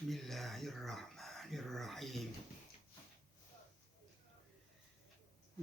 Bismillahirrahmanirrahim.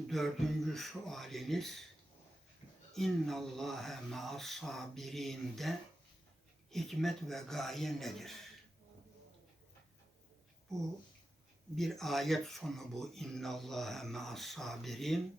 Dördüncü sualiniz İnna Allahe ma'as sabirinde hikmet ve gaye nedir? Bu bir ayet sonu bu. İnna Allahe ma'as sabirin.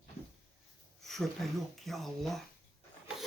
Şüphe yok ki Allah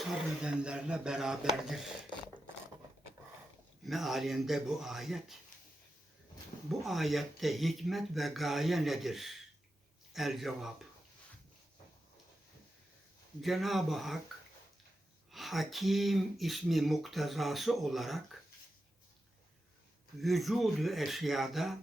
sabredenlerle beraberdir. Mealinde bu ayet. Bu ayette hikmet ve gaye nedir? El cevap. Cenab-ı Hak Hakim ismi muktezası olarak vücudu eşyada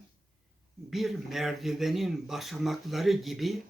bir merdivenin basamakları gibi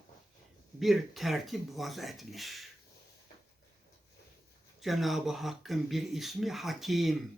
bir tertip vaz etmiş. Cenab-ı Hakk'ın bir ismi Hakim.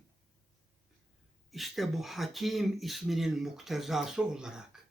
İşte bu Hakim isminin muktezası olarak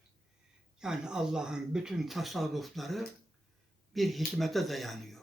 yani Allah'ın bütün tasarrufları bir hikmete dayanıyor.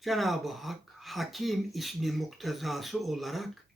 Cenab-ı Hak Hakim ismi muktezası olarak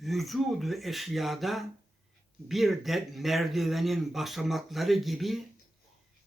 vücudu eşyada bir de merdivenin basamakları gibi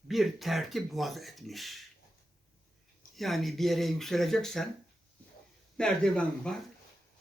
bir tertip vaz etmiş. Yani bir yere yükseleceksen merdiven var.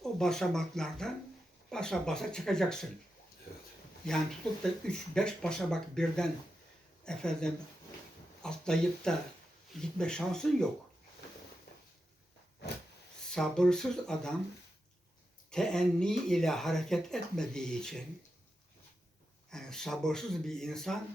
O basamaklardan basa basa çıkacaksın. Yani tutup da 3-5 basamak birden efendim atlayıp da gitme şansın yok. Sabırsız adam teenni ile hareket etmediği için yani sabırsız bir insan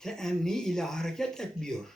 teenni ile hareket etmiyor.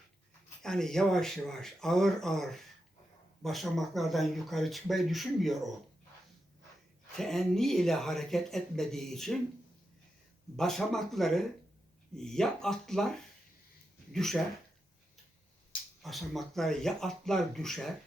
Yani yavaş yavaş, ağır ağır basamaklardan yukarı çıkmayı düşünmüyor o. Teenni ile hareket etmediği için basamakları ya atlar düşer, basamaklar ya atlar düşer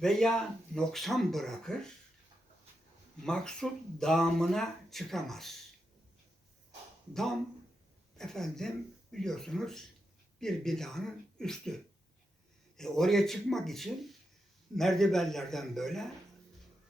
veya noksan bırakır, maksut damına çıkamaz. Dam, efendim biliyorsunuz bir binanın üstü. E, oraya çıkmak için merdivenlerden böyle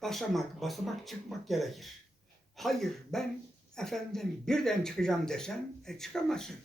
basamak basamak çıkmak gerekir. Hayır ben efendim birden çıkacağım desen e, çıkamazsın.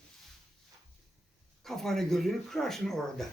Kafanı gözünü kırarsın orada.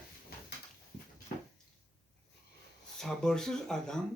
Sabırsız adam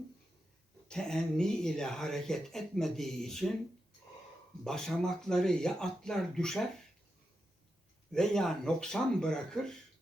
teenni ile hareket etmediği için basamakları ya atlar düşer veya noksan bırakır,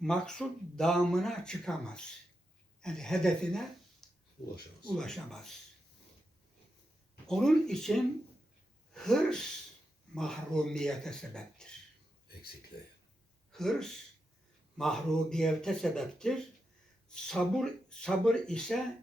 maksut damına çıkamaz. Yani hedefine Ulaşamaz. ulaşamaz. Onun için hırs mahrumiyete sebeptir. Eksikliğe. Hırs mahrumiyete sebeptir. Sabır, sabır ise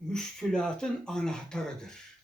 müşkülatın anahtarıdır.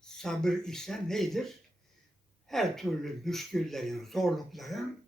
Sabır ise nedir? Her türlü müşküllerin, zorlukların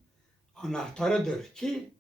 anahtarıdır ki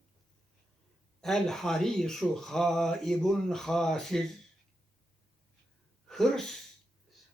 El harisu haibun hasir Hırs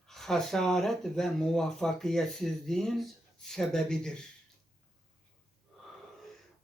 hasaret ve muvaffakiyetsizliğin sebebidir.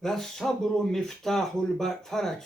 Ve sabru miftahul farac.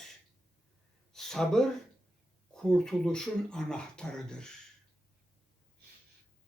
Sabır kurtuluşun anahtarıdır.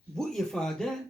Bu ifade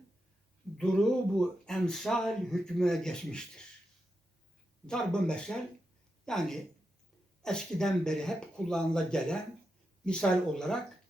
durubu emsal hükmüne geçmiştir. Darbu mesel yani eskiden beri hep kullanıla gelen misal olarak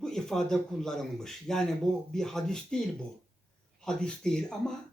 bu ifade kullanılmış. Yani bu bir hadis değil bu. Hadis değil ama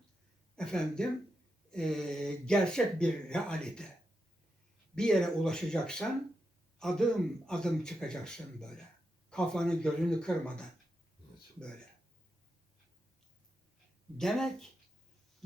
efendim eee, gerçek bir realite. Bir yere ulaşacaksan adım adım çıkacaksın böyle. Kafanı gözünü kırmadan böyle. Demek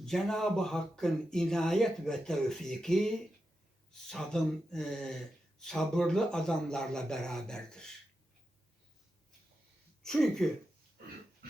Cenab-ı Hakk'ın inayet ve tevfiki sadım, e, sabırlı adamlarla beraberdir. Çünkü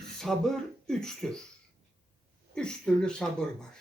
sabır üçtür. Üç türlü sabır var.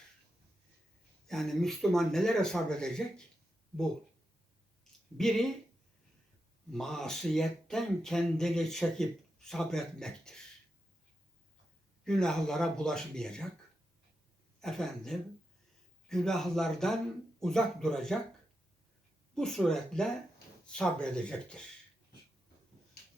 Yani Müslüman nelere sabredecek? Bu. Biri masiyetten kendini çekip sabretmektir. Günahlara bulaşmayacak. Efendim, günahlardan uzak duracak. Bu suretle sabredecektir.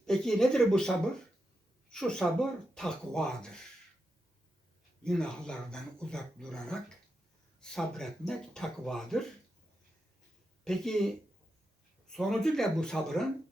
Peki nedir bu sabır? Şu sabır takvadır. Günahlardan uzak durarak sabretmek takvadır. Peki sonucu ne bu sabrın?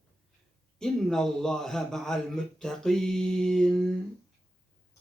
İnna Allahe ma'al muttaqin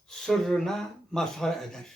sırrına mazhar eder.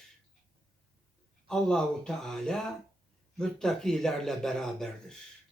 Allahu Teala müttakilerle beraberdir.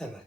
Evet.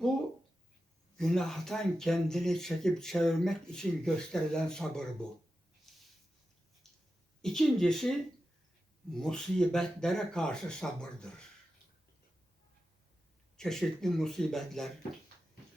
Bu günahtan kendini çekip çevirmek için gösterilen sabır bu. İkincisi musibetlere karşı sabırdır. Çeşitli musibetler,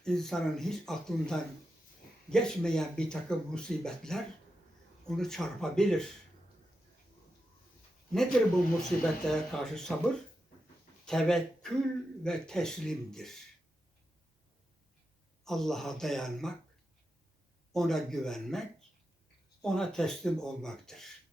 insanın hiç aklından geçmeyen bir takım musibetler onu çarpabilir. Nedir bu musibetlere karşı sabır? Tevekkül ve teslimdir. Allah'a dayanmak, ona güvenmek, ona teslim olmaktır.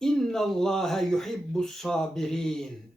İnna Allah yuhibbus sabirin.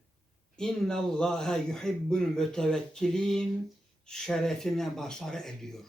İnna Allah yuhibbul mütevekkilin şerefine mazhar ediyor.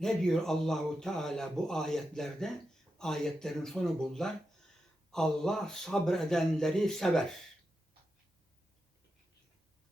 Ne diyor Allahu Teala bu ayetlerde? Ayetlerin sonu bunlar. Allah sabredenleri sever.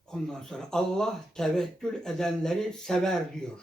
Ondan sonra Allah tevekkül edenleri sever diyor.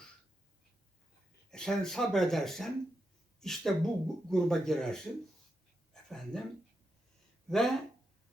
E sen sabredersen işte bu gruba girersin. Efendim. Ve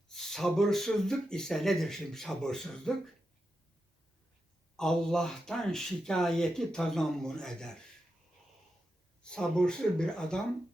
sabırsızlık ise nedir şimdi sabırsızlık? Allah'tan şikayeti tazammun eder. Sabırsız bir adam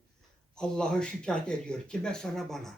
Allah'ı şikayet ediyor. Kime? Sana bana.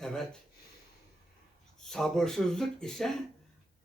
Evet. Sabırsızlık ise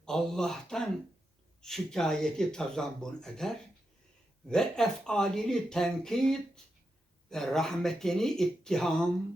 Allah'tan şikayeti tazammun eder ve efalini tenkit ve rahmetini ittiham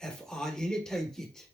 efalini tenkit.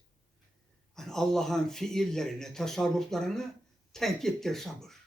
Yani Allah'ın fiillerini, tasarruflarını tenkittir sabır.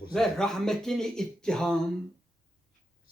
Ve rahmetini ittiham,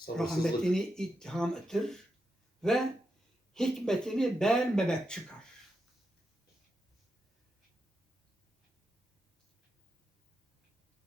rahmetini ittiham ettir ve hikmetini beğenmemek çıkar.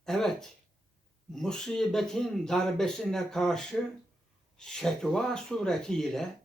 Evet, musibetin darbesine karşı şekva suretiyle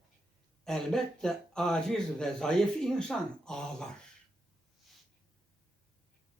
elbette aciz ve zayıf insan ağlar.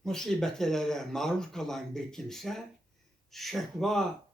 Musibetlere maruz kalan bir kimse şekva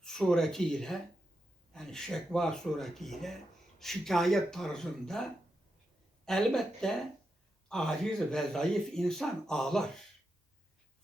suretiyle yani şekva suretiyle şikayet tarzında elbette aciz ve zayıf insan ağlar.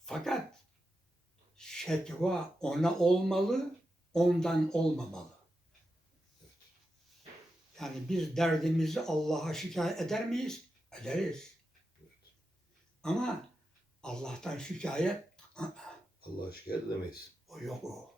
Fakat şekva ona olmalı, ondan olmamalı. Yani biz derdimizi Allah'a şikayet eder miyiz? Ederiz. Ama Allah'tan şikayet Allah'a şikayet edemeyiz. o yok o.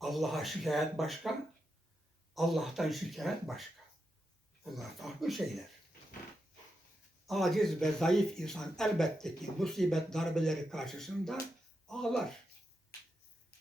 Allah'a şikayet başka, Allah'tan şikayet başka. Bunlar farklı şeyler. Aciz ve zayıf insan elbette ki musibet darbeleri karşısında ağlar.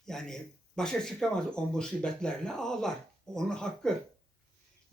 Yani başa çıkamaz o musibetlerle ağlar. O Onun hakkı.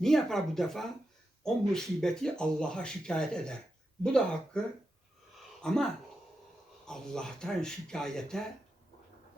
Ne yapar bu defa? O musibeti Allah'a şikayet eder. Bu da hakkı. Ama Allah'tan şikayete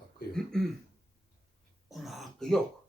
Hakkı yok. ona hakkı yok.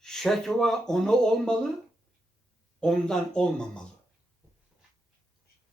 Şekva ona olmalı, ondan olmamalı.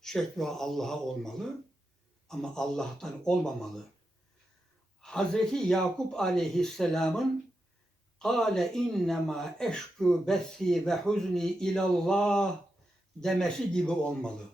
Şekva Allah'a olmalı ama Allah'tan olmamalı. Hazreti Yakup aleyhisselamın Kale innema eşkü bethi ve huzni ilallah demesi gibi olmalı.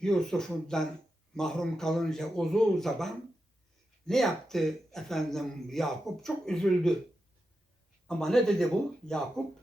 Yusuf'undan mahrum kalınca uzun zaman ne yaptı efendim Yakup? Çok üzüldü. Ama ne dedi bu Yakup?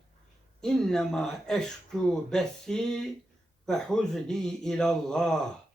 İnnemâ eşkû besî ve huzni ilallah.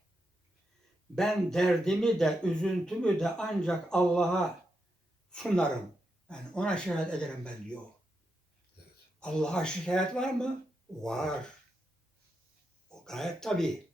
Ben derdimi de üzüntümü de ancak Allah'a sunarım. Yani ona şikayet ederim ben diyor. Evet. Allah'a şikayet var mı? Var. O gayet tabii.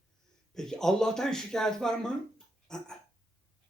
Peki Allah'tan şikayet var mı?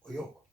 O yok.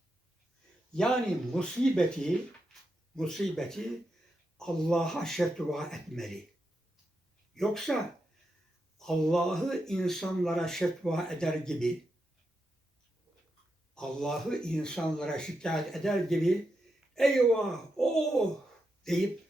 Yani musibeti, musibeti Allah'a şekva etmeli. Yoksa Allah'ı insanlara şekva eder gibi, Allah'ı insanlara şikayet eder gibi, eyvah, oh deyip,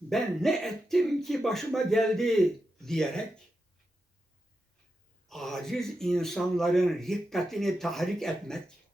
ben ne ettim ki başıma geldi diyerek, aciz insanların dikkatini tahrik etmek,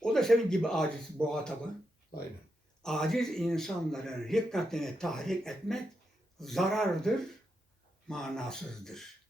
o da senin gibi aciz bu hatabın. Aynen. Aciz insanların dikkatini tahrik etmek zarardır, manasızdır.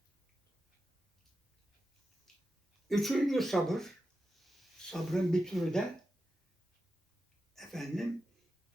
Üçüncü sabır, sabrın bir türü de efendim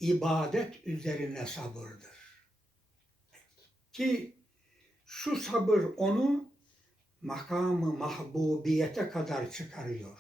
ibadet üzerine sabırdır. Ki şu sabır onu makamı mahbubiyete kadar çıkarıyor.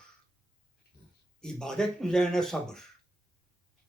İbadet üzerine sabır.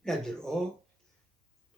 Nedir o?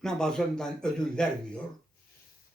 Namazından ödün vermiyor.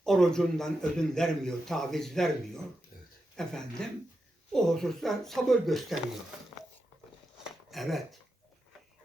Orucundan ödün vermiyor, taviz vermiyor. Evet. Efendim, o hususta sabır gösteriyor. Evet.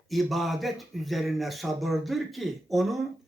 İbadet üzerine sabırdır ki onu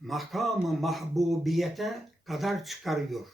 makamı mahbubiyete kadar çıkarıyor.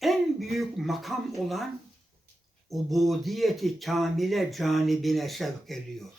En büyük makam olan ubudiyeti kamile canibine sevk ediyor.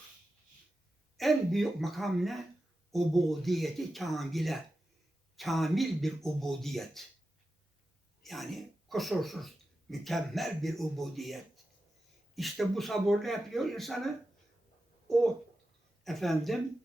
En büyük makam ne? Ubudiyeti kamile. Kamil bir ubudiyet. Yani kusursuz, mükemmel bir ubudiyet. İşte bu sabır ne yapıyor insanı? O efendim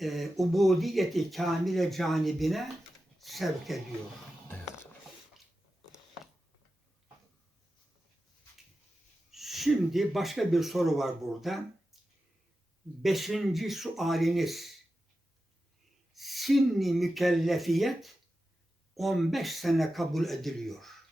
e, ubudiyeti kamile canibine sevk ediyor. Şimdi başka bir soru var burada. Beşinci sualiniz. Sinni mükellefiyet 15 sene kabul ediliyor.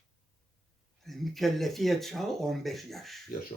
Yani mükellefiyet çağı 15 yaş. Yaş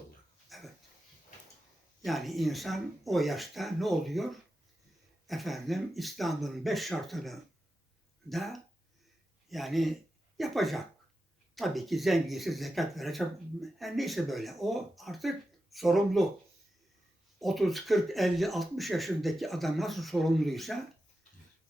olarak. Yani insan o yaşta ne oluyor? Efendim İslam'ın beş şartını da yani yapacak. Tabii ki zenginse zekat verecek. Her neyse böyle. O artık sorumlu. 30, 40, 50, 60 yaşındaki adam nasıl sorumluysa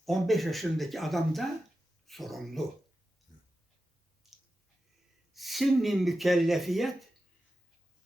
15 yaşındaki adam da sorumlu. Sinni mükellefiyet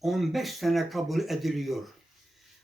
15 sene kabul ediliyor.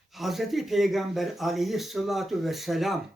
Hazreti Peygamber aleyhissalatu vesselam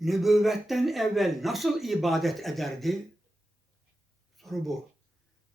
nübüvvetten evvel nasıl ibadet ederdi? Soru bu.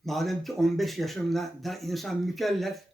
Madem ki 15 yaşında da insan mükellef,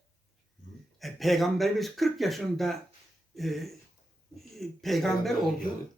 e, Peygamberimiz 40 yaşında e, e, peygamber oldu.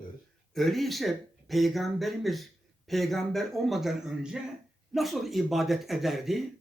Öyleyse Peygamberimiz peygamber olmadan önce nasıl ibadet ederdi?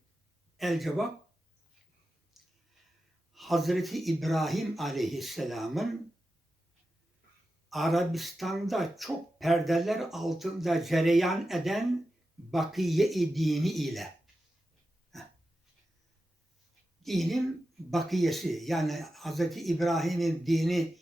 El cevap Hazreti İbrahim Aleyhisselam'ın Arabistan'da çok perdeler altında cereyan eden bakiye-i dini ile dinin bakiyesi yani Hazreti İbrahim'in dini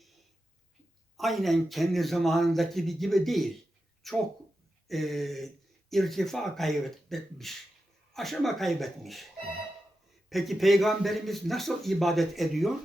aynen kendi zamanındaki gibi değil. Çok e, irtifa kaybetmiş, aşama kaybetmiş. Peki Peygamberimiz nasıl ibadet ediyor?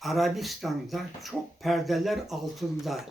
Arabistan'da çok perdeler altında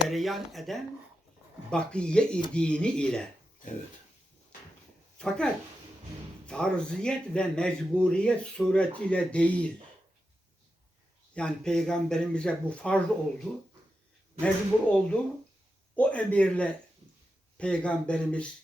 cereyan eden bakiye-i dini ile. Evet. Fakat farziyet ve mecburiyet suretiyle değil. Yani peygamberimize bu farz oldu. Mecbur oldu. O emirle peygamberimiz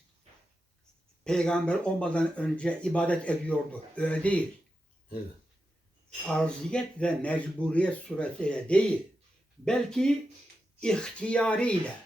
peygamber olmadan önce ibadet ediyordu. Öyle değil. Evet. Farziyet ve mecburiyet suretiyle değil. Belki ihtiyarıyla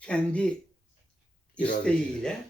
kendi isteğiyle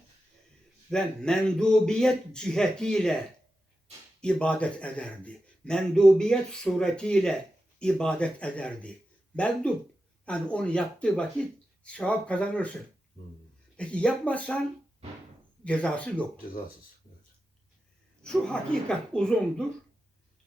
ve mendubiyet cihetiyle ibadet ederdi. Mendubiyet suretiyle ibadet ederdi. Mendup yani onu yaptığı vakit sevap kazanırsın. Hmm. Peki yapmazsan cezası yok. Cezasız. Evet. Şu hakikat uzundur.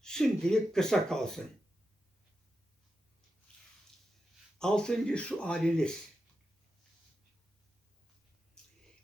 Şimdilik kısa kalsın. Altıncı sualiniz.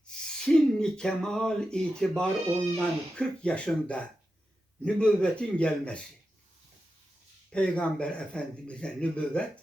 Sinni kemal itibar olunan 40 yaşında nübüvvetin gelmesi. Peygamber Efendimiz'e nübüvvet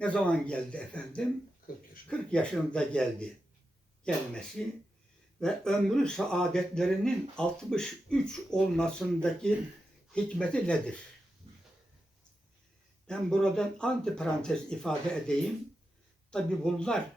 ne zaman geldi efendim? 40 yaşında. 40 yaşında geldi gelmesi ve ömrü saadetlerinin 63 olmasındaki hikmeti nedir? Ben buradan antiparantez ifade edeyim. Tabi bunlar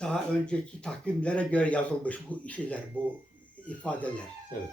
daha önceki takvimlere göre yazılmış bu şeyler, bu ifadeler. Evet.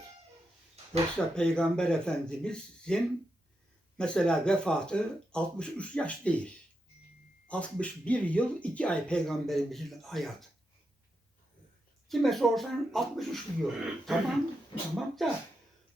Yoksa Peygamber Efendimizin mesela vefatı 63 yaş değil. 61 yıl 2 ay Peygamberimizin hayatı. Kime sorsan 63 diyor. tamam, tamam da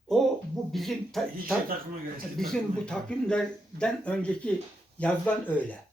o bu bizim ta- ta- takıma göre. bizim bu takvimlerden önceki yazılan öyle.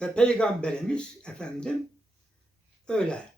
Ve Peygamberimiz efendim öyle.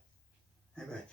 Evet.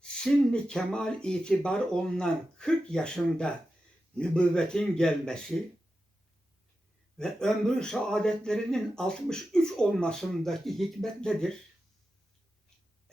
Sinni kemal itibar olunan 40 yaşında nübüvvetin gelmesi ve ömrü saadetlerinin 63 olmasındaki hikmet nedir?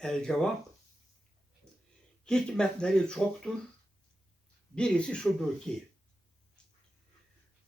El cevap hikmetleri çoktur. Birisi şudur ki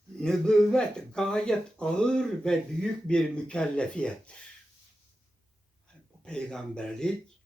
nübüvvet gayet ağır ve büyük bir mükellefiyettir. Bu peygamberlik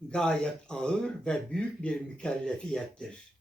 gayet ağır ve büyük bir mükellefiyettir.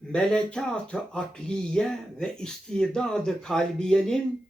Melekat-ı akliye ve istidadı kalbiyenin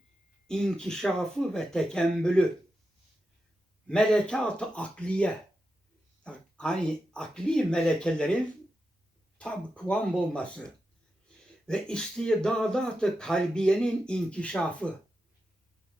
inkişafı ve tekemmülü. Melekat-ı akliye, hani akli melekelerin tam kıvam bulması ve istidadat-ı kalbiyenin inkişafı.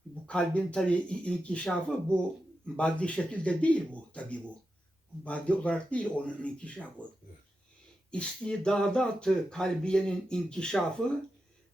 Bu kalbin tabi inkişafı bu maddi şekilde değil bu tabi bu. Maddi olarak değil onun inkişafı. Evet. İstidadat-ı kalbiyenin inkişafı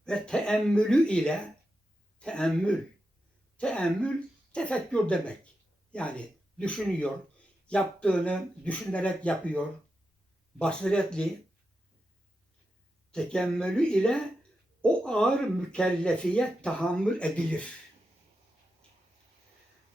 ve teemmülü ile teemmül. Teemmül tefekkür demek. Yani düşünüyor, yaptığını düşünerek yapıyor. Basiretli, tekemmülü ile o ağır mükellefiyet tahammül edilir.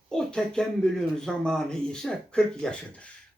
O tekemmülün zamanı ise 40 yaşıdır.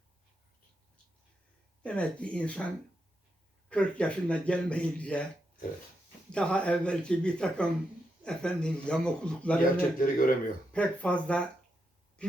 Demek ki insan 40 yaşına gelmeyince Evet. daha evvelki bir takım efendim yamukluklarını Gerçekleri göremiyor. pek fazla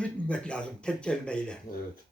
büyütmemek lazım tek kelimeyle. Evet.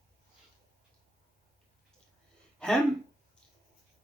hem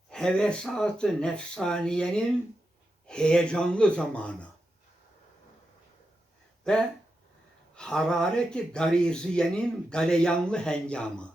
hevesat-ı nefsaniyenin heyecanlı zamanı ve harareti gariziyenin galeyanlı hengamı.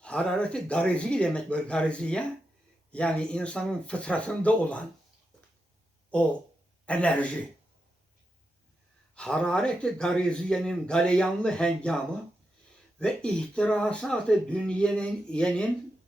Harareti garizi demek böyle gariziye yani insanın fıtratında olan o enerji. Harareti gariziyenin galeyanlı hengamı ve ihtirasat-ı dünyenin yenin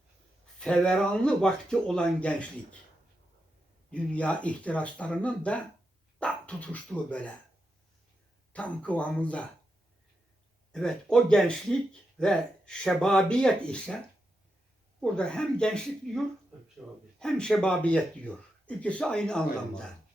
feveranlı vakti olan gençlik. Dünya ihtiraslarının da tam tutuştuğu böyle. Tam kıvamında. Evet o gençlik ve şebabiyet ise burada hem gençlik diyor hem şebabiyet diyor. İkisi aynı anlamda.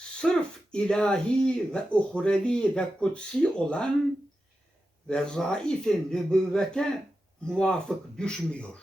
Sırf ilahi ve uhrevi ve kutsi olan ve zaifi nübüvvete muvafık düşmüyor.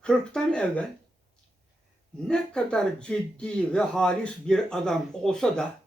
Kırktan evvel ne kadar ciddi ve halis bir adam olsa da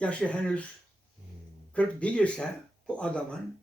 yaşı henüz 40 değilse bu adamın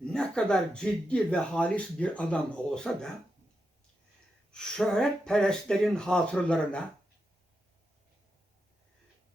ne kadar ciddi ve halis bir adam olsa da şöhretperestlerin hatırlarına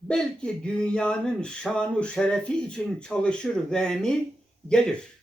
belki dünyanın şanu şerefi için çalışır vehmi gelir.